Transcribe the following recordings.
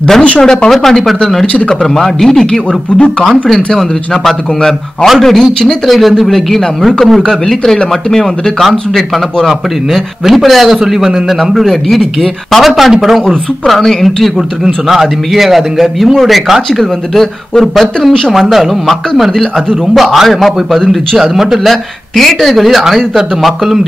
தனுஷோட பவர் பாண்டி படத்தில் நடிச்சதுக்கு அப்புறமா டிடிக்கு ஒரு புது கான்ஃபிடென்ஸே வந்துருச்சுன்னா பாத்துக்கோங்க. ஆல்ரெடி சின்ன திரையில இருந்து விலகி நான் முழுக்க முழுக்க வெள்ளித்திரையில மட்டுமே வந்துட்டு கான்சென்ட்ரேட் பண்ண போறோம் அப்படின்னு வெளிப்படையாக சொல்லி வந்திருந்த நம்மளுடைய டிடிக்கு பவர் பாண்டி படம் ஒரு சூப்பரான என்ட்ரியை கொடுத்துருக்குன்னு சொன்னா அது மிகையாகாதுங்க. இவங்களுடைய காட்சிகள் வந்துட்டு ஒரு பத்து நிமிஷம் வந்தாலும் மக்கள் மனதில் அது ரொம்ப ஆழமா போய் பதிந்துச்சு அது மட்டும் இல்ல தியேட்டர்களில் அனைத்து தரத்து மக்களும்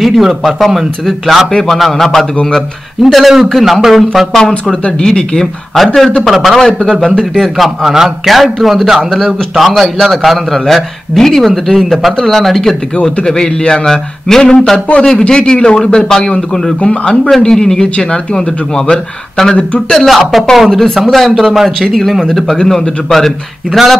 டிடியோட பர்ஃபார்மன்ஸுக்கு கிளாப்பே பண்ணாங்கன்னா பார்த்துக்கோங்க. இந்த அளவுக்கு நம்பர் ஒன் பர்ஃபார்மன்ஸ் கொடுத்த டிடிக்கு அடுத்தடுத்து பல பட வாய்ப்புகள் வந்துகிட்டே இருக்காம். ஆனால் கேரக்டர் வந்துட்டு அந்த அளவுக்கு ஸ்ட்ராங்காக இல்லாத காரணத்தினால டிடி வந்துட்டு இந்த படத்துலலாம் நடிக்கிறதுக்கு ஒத்துக்கவே இல்லையாங்க. மேலும் தற்போது விஜய் டிவியில் ஒளிபரப்பாகி வந்து கொண்டிருக்கும் அன்புடன் டிடி நிகழ்ச்சியை நடத்தி வந்துட்டு இருக்கும் அவர் தனது ட்விட்டரில் அப்பப்போ வந்துட்டு சமுதாயம் தொடர்பான செய்திகளையும் வந்துட்டு பகிர்ந்து வந்துட்டு இருப்பாரு இதனால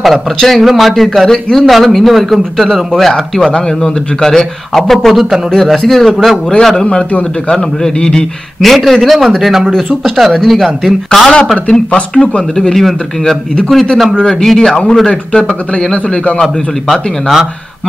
பல பிரச்சனைகளும் மாட்டியிருக்காரு. இருந்தாலும் இன்ன வரைக்கும் ட்விட்டரில் ரொம்பவே ஆக்டிவாக தாங்க இருந்து வந்துட்டு இருக்காரு அவ்வப்போது தன்னுடைய ரசிகர்கள் கூட உரையாடலும் நடத்தி வந்துட்டு இருக்காரு நம்மளுடைய டிடி நேற்றைய தினம் வந்துட்டு நம்மளுடைய சூப்பர் ஸ்டார் ரஜினிகாந்தின் காலா படத்தின் ஃபர்ஸ்ட் லுக் வந்துட்டு வெளிவந்திருக்குங்க. இது குறித்து நம்மளோட டிடி அவங்களோட ட்விட்டர் பக்கத்துல என்ன சொல்லியிருக்காங்க அப்படின்னு சொல்லி பாத்தீங்கன்னா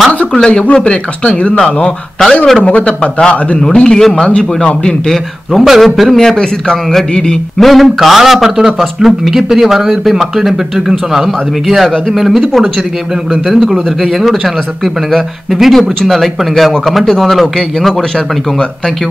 மனசுக்குள்ள எவ்வளோ பெரிய கஷ்டம் இருந்தாலும் தலைவரோட முகத்தை பார்த்தா அது நொடியிலேயே மறைஞ்சு போயிடும் அப்படின்ட்டு ரொம்பவே பெருமையா பேசியிருக்காங்க டிடி. மேலும் காலா படத்தோட ஃபர்ஸ்ட் லுக் மிகப்பெரிய வரவேற்பை மக்களிடம் பெற்றிருக்குன்னு சொன்னாலும் அது மிகையாகாது. மேலும் இது போன்ற செய்திகள் எப்படின்னு கூட தெரிந்து கொள்வதற்கு எங்களோட சேனலை சப்ஸ்கிரைப் பண்ணுங்க. இந்த வீடியோ பிடிச்சிருந்தா லைக் பண்ணுங்க. உங்க கமெண்ட் எதுவும் ஓகே எங்க கூட ஷேர் பண்ணிக்கோங்க. தேங்க்யூ